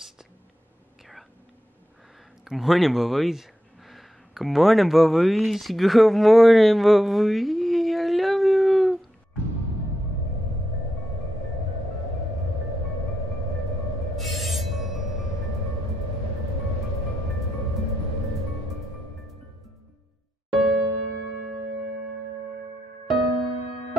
Psst. Kara. Good morning, boys. Good morning, boys. Good morning, boys.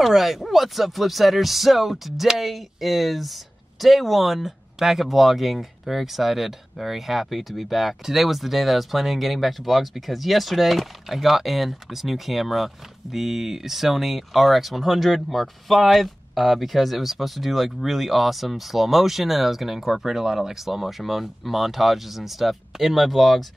Alright, what's up, Flipsiders? So, today is day one back at vlogging. Very excited, very happy to be back. Today was the day that I was planning on getting back to vlogs because yesterday I got in this new camera, the Sony RX100 Mark V. Uh, because it was supposed to do like really awesome slow motion and I was going to incorporate a lot of like slow motion mon montages and stuff in my vlogs.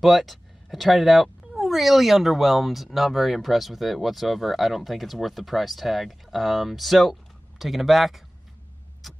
But I tried it out really underwhelmed, not very impressed with it whatsoever. I don't think it's worth the price tag. Um, so, taking it back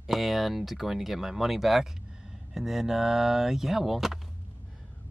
and going to get my money back. And then, uh, yeah, we'll,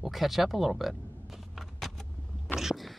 we'll catch up a little bit.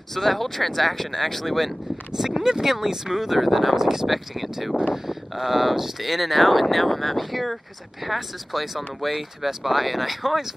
So that whole transaction actually went significantly smoother than I was expecting it to. Uh, just in and out, and now I'm out here because I passed this place on the way to Best Buy, and I always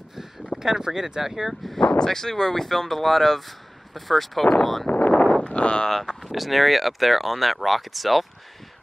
kind of forget it's out here. It's actually where we filmed a lot of the first Pokemon. Uh, there's an area up there on that rock itself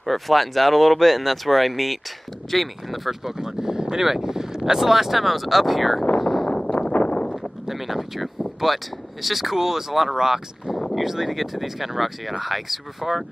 where it flattens out a little bit, and that's where I meet Jamie in the first Pokemon. Anyway, that's the last time I was up here. That may not be true, but it's just cool. There's a lot of rocks. Usually to get to these kind of rocks, you gotta hike super far.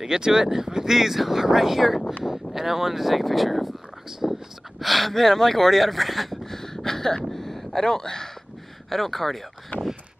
To get to it, but these are right here, and I wanted to take a picture of the rocks. So, man, I'm like already out of breath. I don't, I don't cardio.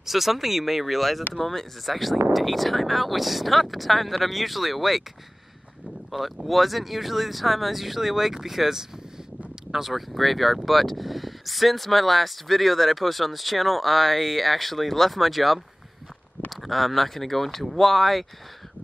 So something you may realize at the moment is it's actually daytime out, which is not the time that I'm usually awake. Well, it wasn't usually the time I was usually awake because I was working graveyard, but since my last video that I posted on this channel, I actually left my job. I'm not going to go into why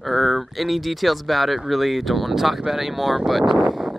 or any details about it, really don't want to talk about it anymore, but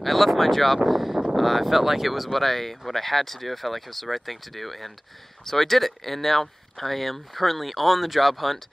I left my job. Uh, I felt like it was what I what I had to do. I felt like it was the right thing to do, and so I did it. And now I am currently on the job hunt.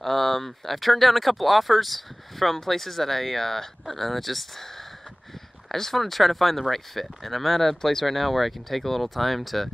Um, I've turned down a couple offers from places that I, uh, I know, just, I just want to try to find the right fit. And I'm at a place right now where I can take a little time to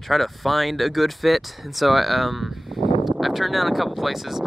try to find a good fit. And so I, um, I've turned down a couple places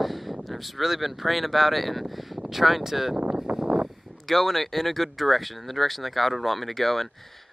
just really been praying about it and trying to go in a, in a good direction, in the direction that God would want me to go. And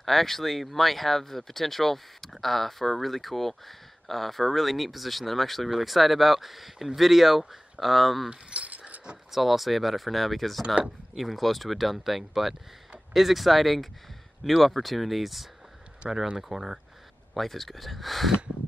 I actually might have the potential uh, for a really cool uh, for a really neat position that I'm actually really excited about in video. Um, that's all I'll say about it for now because it's not even close to a done thing, but is exciting. New opportunities right around the corner. Life is good.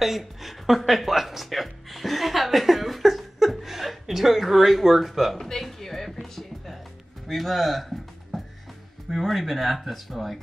right where I left you. I haven't moved. You're doing great work though. Thank you, I appreciate that. We've uh we've already been at this for like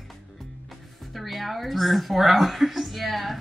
Three hours? three or four hours. Yeah.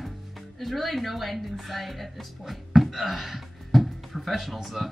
There's really no end in sight at this point. Professionals though.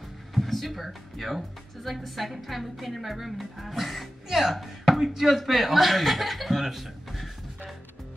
Super. Yo. This is like the second time we've painted my room in the past. Yeah, we just painted. I'll show you. Understand.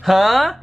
Huh?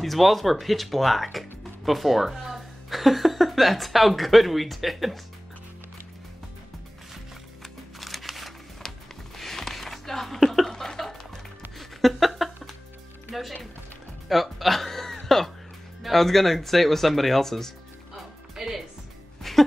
These walls were pitch black before. That's how good we did. Stop. no shame. Oh, oh, No. I was gonna say it was somebody else's. Oh, it is.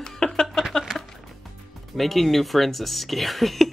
Making new friends is scary.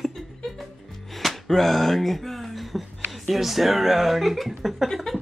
wrong. You're so wrong.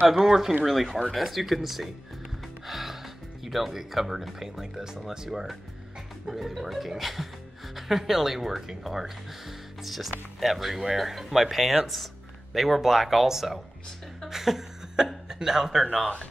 I've been working really hard, as you can see. You don't get covered in paint like this unless you are really working, really working hard. It's just everywhere. My pants, they were black also. now they're not.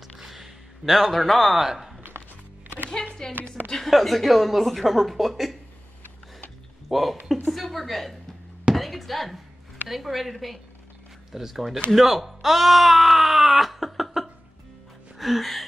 Now they're not. I can't stand you sometimes. How's it going, little drummer boy? Whoa. Super good. I think it's done. I think we're ready to paint. That is going to. No! Ah!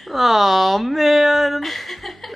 oh, man.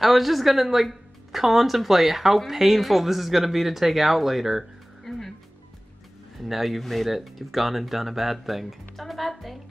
I was just gonna like contemplate how painful this is gonna be to take out later. Mm-hmm. And now you've made it. You've gone and done a bad thing. Done a bad thing.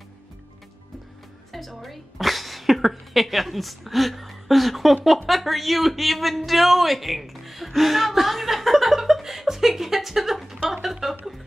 There's Ori. Your hands. what are you even doing? Not long enough to get to the bottom.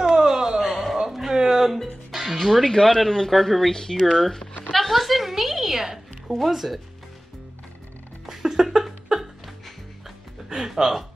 Oh man. You already got it on the carpet right here. That wasn't me. Who was it? oh.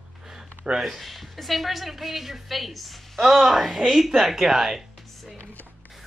Right. The same person who painted your face. Oh, I hate that guy. Same.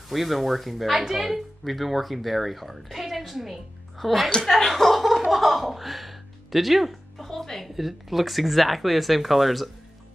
We've been working very I hard. did? We've been working very hard. Pay attention to me. I did that whole wall. Did you? The whole thing. It looks exactly the same color as.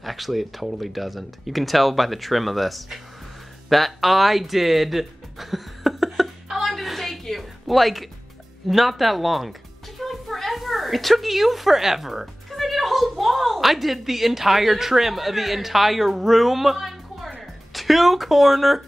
Actually, it totally doesn't. You can tell by the trim of this that I did. How long did it take you? like, not that long. I feel like forever. It took you forever. Because I did a whole wall. I did the entire trim of the entire room, One corner. two corners.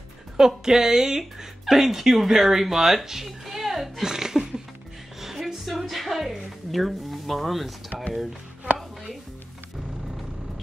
okay. Thank you very much. I can't. I'm so tired. Your mom is tired.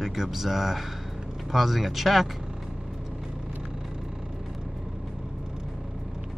Probably. Jacob's uh, depositing a check.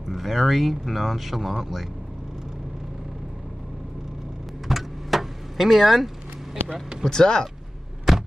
Very nonchalantly. Hey man, Hey, bro. what's up?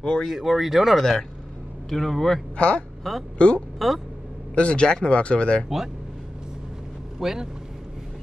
What were you What were you doing over there? Doing over where? Huh? Huh? Who? Huh? There's a Jack in the Box over there. What? When?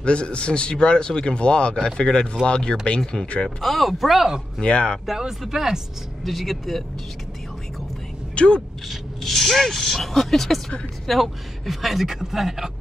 This since you brought it so we can vlog, I figured I'd vlog your banking trip. Oh, bro, Yeah. that was the best. Did you get the? Did you get the illegal thing? Dude. I just wanted to know if I had to cut that out.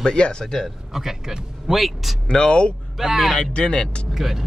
But yes, I did. Okay, good. Wait. No, I mean I didn't. Good.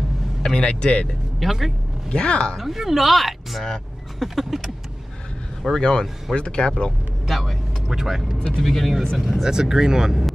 I mean I did. You hungry? Yeah. No, you're not. Nah. Where are we going? Where's the capital? that way. Which way? It's at the beginning of the sentence. That's a green one.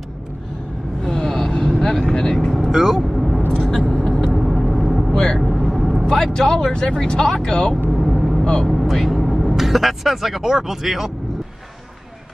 I have a headache. Who? Where? Five dollars every taco. Oh, wait. that sounds like a horrible deal.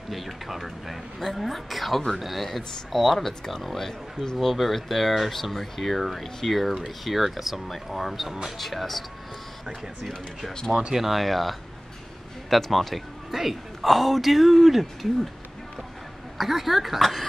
Yeah, you're covered in paint. I'm not covered in it. It's a lot of it's gone away. There's a little bit right there, some right here, right here, right here. I got some on my arm, some on my chest. I can't see it on your chest. Monte and I, uh, that's Monte. Hey, Oh, dude. dude. I got a haircut.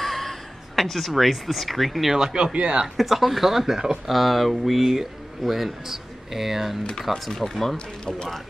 I just raised the screen. You're like, oh yeah. it's all gone now. Uh, we went and caught some Pokemon. A lot.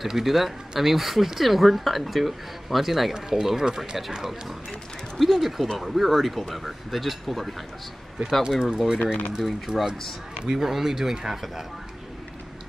Did we do that? I mean, we didn't. We're not do. Monte and I got pulled over for catching Pokemon. We didn't get pulled over. We were already pulled over. They just pulled up behind us. They thought we were loitering and doing drugs. We were only doing half of that.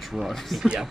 Drugs. Yep.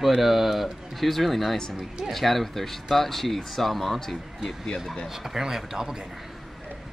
but uh, she was really nice, and we Yeah. chatted with her. She thought she saw Monte the, the other day. Apparently I have a doppelganger.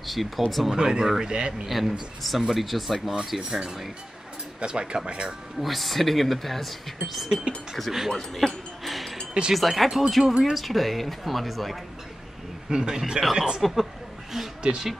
She'd pulled someone Whatever over, that means. and somebody just like Monte apparently That's why I cut my hair. was sitting in the passenger seat. Because it was me. And she's like, "I pulled you over yesterday," and Monte's like, no. "Did she?"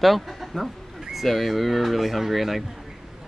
Though. No. So anyway, we were really hungry, and I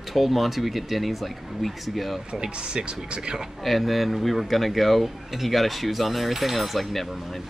told Monte we'd get Denny's like weeks ago, Like six weeks ago. and then we were gonna go, and he got his shoes on and everything, and I was like, "Never mind."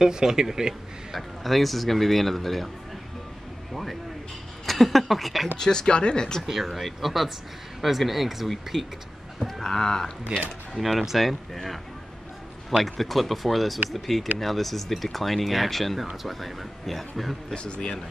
So funny to me. I think this is gonna be the end of the video. Why? okay. I just got in it. You're right. Well, that's I was gonna end because we peaked. Ah, Yeah. You know what I'm saying? yeah. Like the clip before this was the peak, and now this is the declining Yeah. action. No, that's what I thought you meant. Yeah. Yeah, this is the ending.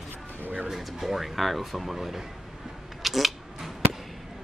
Where everything gets boring. All right, we'll film more later.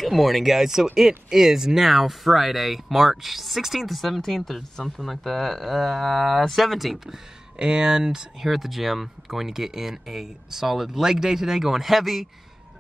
Good morning, guys. So it is now Friday, March 16th or 17th or something like that. Uh, 17th. And here at the gym, going to get in a solid leg day today, going heavy.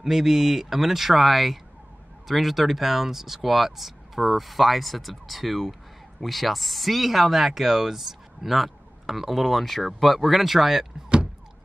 Maybe I'm going to try 330 pounds squats for five sets of two. We shall see how that goes. Not, I'm a little unsure, but we're going to try it.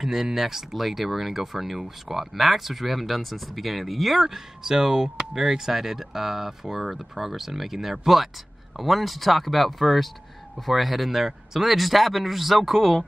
And then next leg day, we're gonna go for a new squat max, which we haven't done since the beginning of the year. So very excited uh, for the progress I'm making there. But I wanted to talk about first, before I head in there, something that just happened, which was so cool.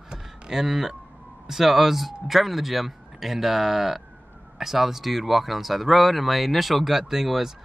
And so I was driving to the gym, and uh, I saw this dude walking on the side of the road, and my initial gut thing was,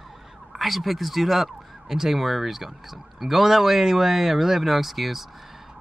I should pick this dude up and take him wherever he's going. Because I'm, going that way anyway. I really have no excuse.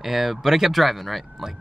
Uh, but I kept driving, right? Like,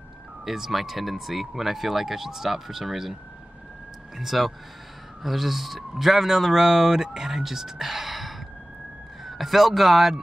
is my tendency when I feel like I should stop for some reason. And so I was just driving down the road, and I just. I felt God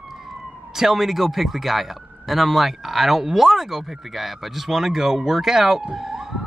tell me to go pick the guy up. And I'm like, I don't want to go pick the guy up. I just want to go work out.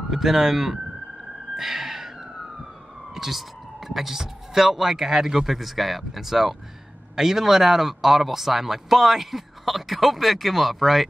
But then I'm. It just. I just felt like I had to go pick this guy up. And so I even let out an audible sigh. I'm like, fine, I'll go pick him up, right?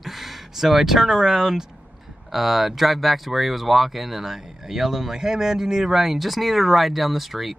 So I turn around, uh, drive back to where he was walking, and I, I yelled at him, like, hey man, do you need a ride? He just needed a ride down the street.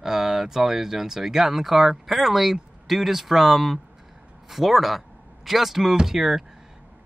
Uh, that's all he was doing. So he got in the car. Apparently, dude is from Florida, just moved here,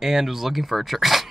and was looking for a church.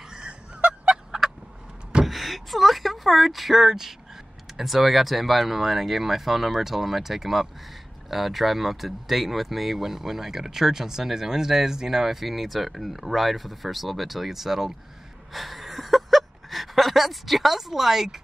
He's looking for a church. And so I got to invite him to mine. I gave him my phone number, told him I'd take him up, uh, drive him up to Dayton with me when, when I go to church on Sundays and Wednesdays, you know, if he needs a ride for the first little bit till he gets settled. that's just like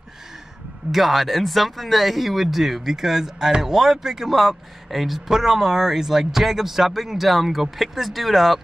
God and something that he would do because I didn't want to pick him up and he just put it on my heart. He's like, Jacob, stop being dumb. Go pick this dude up.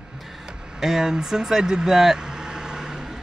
And since I did that,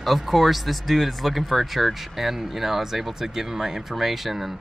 of course, this dude is looking for a church, and you know, I was able to give him my information and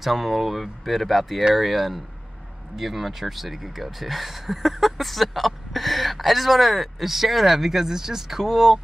tell him a little bit about the area and give him a church that he could go to. so, I just want to share that because it's just cool.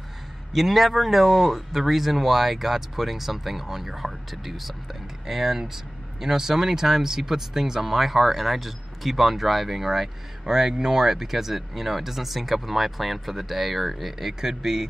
You never know the reason why God's putting something on your heart to do something. And you know, so many times he puts things on my heart and I just keep on driving or I or I ignore it because it, you know, it doesn't sync up with my plan for the day or it, it could be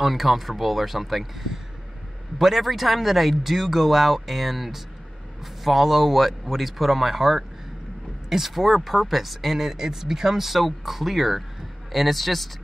uncomfortable or something. But every time that I do go out and follow what what he's put on my heart, it's for a purpose, and it, it's become so clear, and it's just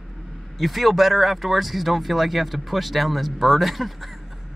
you feel better afterwards because you don't feel like you have to push down this burden,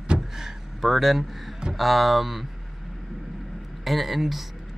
burden, um, and and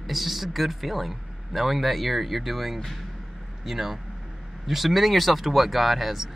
it's just a good feeling knowing that you're you're doing, you know, you're submitting yourself to what God has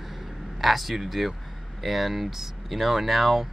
asked you to do. And you know and now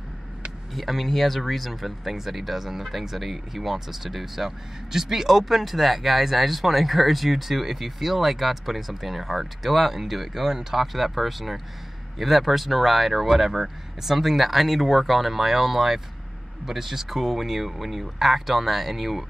he, i mean he has a reason for the things that he does and the things that he, he wants us to do. So just be open to that guys. And i just want to encourage you to if you feel like god's putting something in your heart to go out and do it. Go out and talk to that person or give that person a ride or whatever. It's something that i need to work on in my own life but it's just cool when you when you act on that and you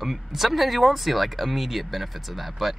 um, sometimes you won't see like immediate benefits of that but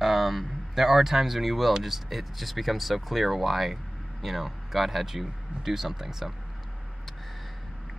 um, there are times when you will. Just it just becomes so clear why you know, God had you do something. So,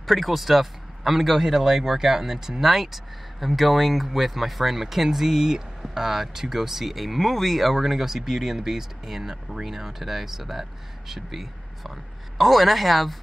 pretty cool stuff. I'm gonna go hit a leg workout, and then tonight I'm going with my friend Makenzie uh, to go see a movie. Uh, we're gonna go see Beauty and the Beast in Reno today, so that should be fun. Oh, and I have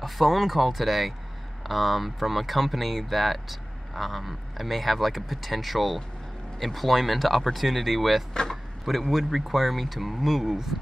a phone call today um, from a company that um, I may have like a potential employment opportunity with, but it would require me to move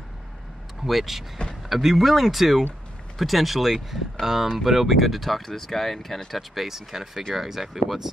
which I'd be willing to potentially, um, but it'll be good to talk to this guy and kind of touch base and kind of figure out exactly what's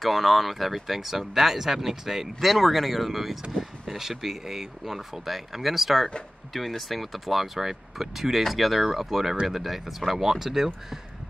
going on with everything. So that is happening today. Then we're gonna go to the movies, and it should be a wonderful day. I'm gonna start doing this thing with the vlogs where I put two days together, upload every other day. That's what I want to do.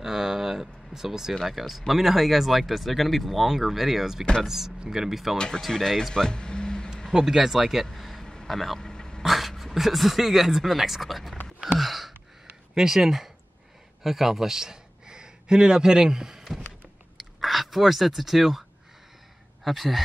Uh, so we'll see how that goes. Let me know how you guys like this. They're gonna be longer videos because I'm gonna be filming for two days, but hope you guys like it. I'm out. See you guys in the next clip. Mission accomplished. Ended up hitting four sets of two, up to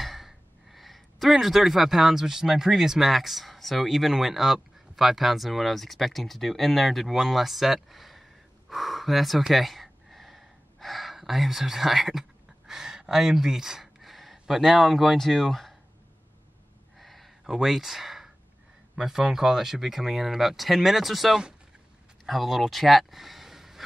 335 pounds, which is my previous max. So even went up five pounds than what I was expecting to do in there. Did one less set. But that's okay. I am so tired. I am beat. But now I'm going to await my phone call that should be coming in in about 10 minutes or so. Have a little chat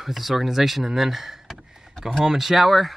with this organization and then go home and shower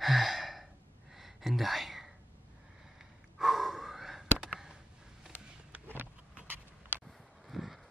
and die.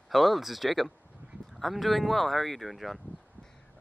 Hello, this is Jacob. I'm doing well. How are you doing, John?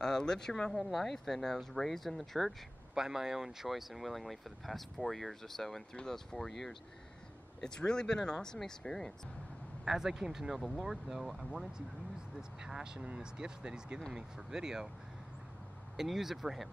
Uh, lived here my whole life and I was raised in the church by my own choice and willingly for the past four years or so. And through those four years, it's really been an awesome experience. As I came to know the Lord, though, I wanted to use this passion and this gift that He's given me for video and use it for Him.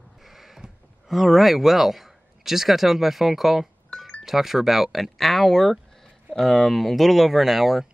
All right, well, just got done with my phone call. Talked for about an hour, um, a little over an hour,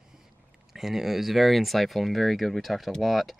and it was very insightful and very good. We talked a lot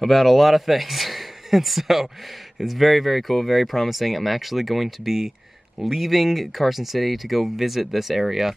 about a lot of things. and so it's very, very cool, very promising. I'm actually going to be leaving Carson City to go visit this area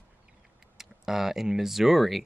uh, in Missouri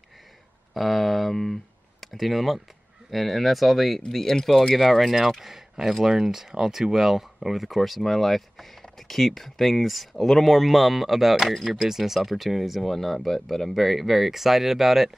um, at the end of the month. And, and that's all the, the info I'll give out right now. I have learned all too well over the course of my life to keep things a little more mum about your, your business opportunities and whatnot. But but I'm very very excited about it,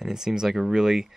and it seems like a really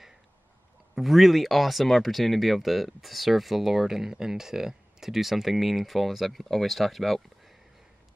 really awesome opportunity to be able to, to serve the Lord and, and to, to do something meaningful, as I've always talked about,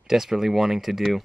desperately wanting to do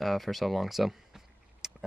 uh, for so long. So,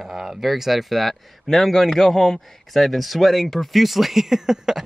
uh, very excited for that. But now I'm going to go home because I've been sweating profusely,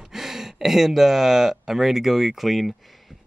and uh, I'm ready to go get clean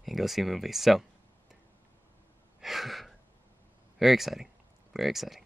and go see a movie. So, very exciting. Very exciting.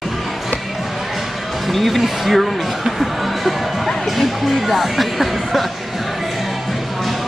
Can you even hear me? Include that.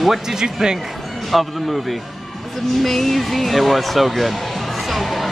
What did you think of the movie? It's amazing. It was so good. so good.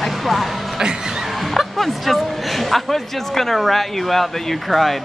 I cried. I was just I was just gonna rat you out that you cried.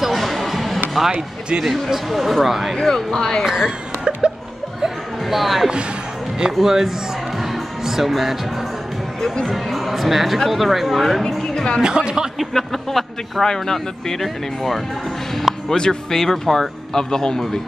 So much. I didn't Beautiful. cry. You're a liar. Lie. It was so magical. It was Is magical the right word? Thinking about No, it. Don, you're not allowed to cry. We're not in the theater anymore. What was your favorite part of the whole movie?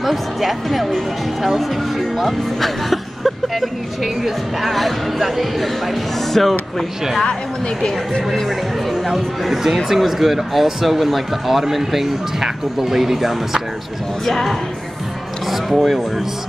Most definitely when she tells him she loves him. and he changes back. And that is my So cliche. That and when they danced, when they were dancing, that was The dancing was good. Also, when like the Ottoman thing tackled the lady down the stairs was awesome. Yes. Spoilers.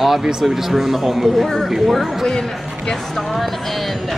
Obviously, we just ruined the whole movie Or, for people. or when Gaston and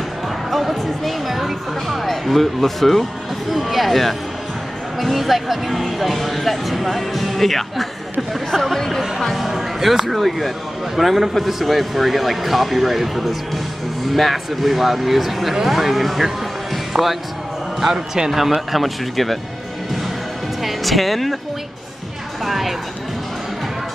oh, what's his name? I already forgot. Le, LeFou? LeFou, yes. Yeah. When he's like hugging, him, he's like, "Is that too much?" Yeah. There were so many good puns in It was really good. But I'm gonna put this away before we get like copyrighted for this massively loud music that I'm playing in here. But out of 10, how, mu- how much would you give it? Ten 10.5. point.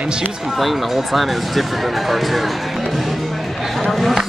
And she was complaining the whole time it was different than the cartoon.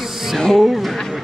So rude.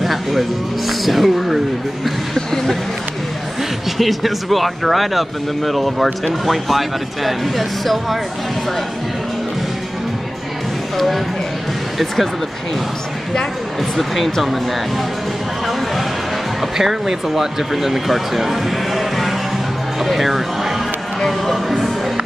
That was so rude. she just walked right up in the middle of our 10.5 out of 10. He does so hard. She's like, okay. It's because of the paint. Exactly. It's the paint on the neck. Apparently, it's a lot different than the cartoon. Apparently. Very good.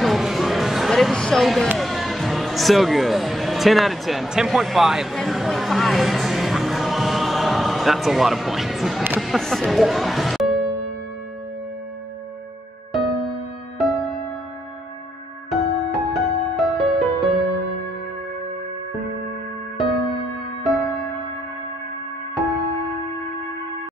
Told me. But it was so good. So good. 10 out of 10. 10.5. Ten point five. That's a lot of points.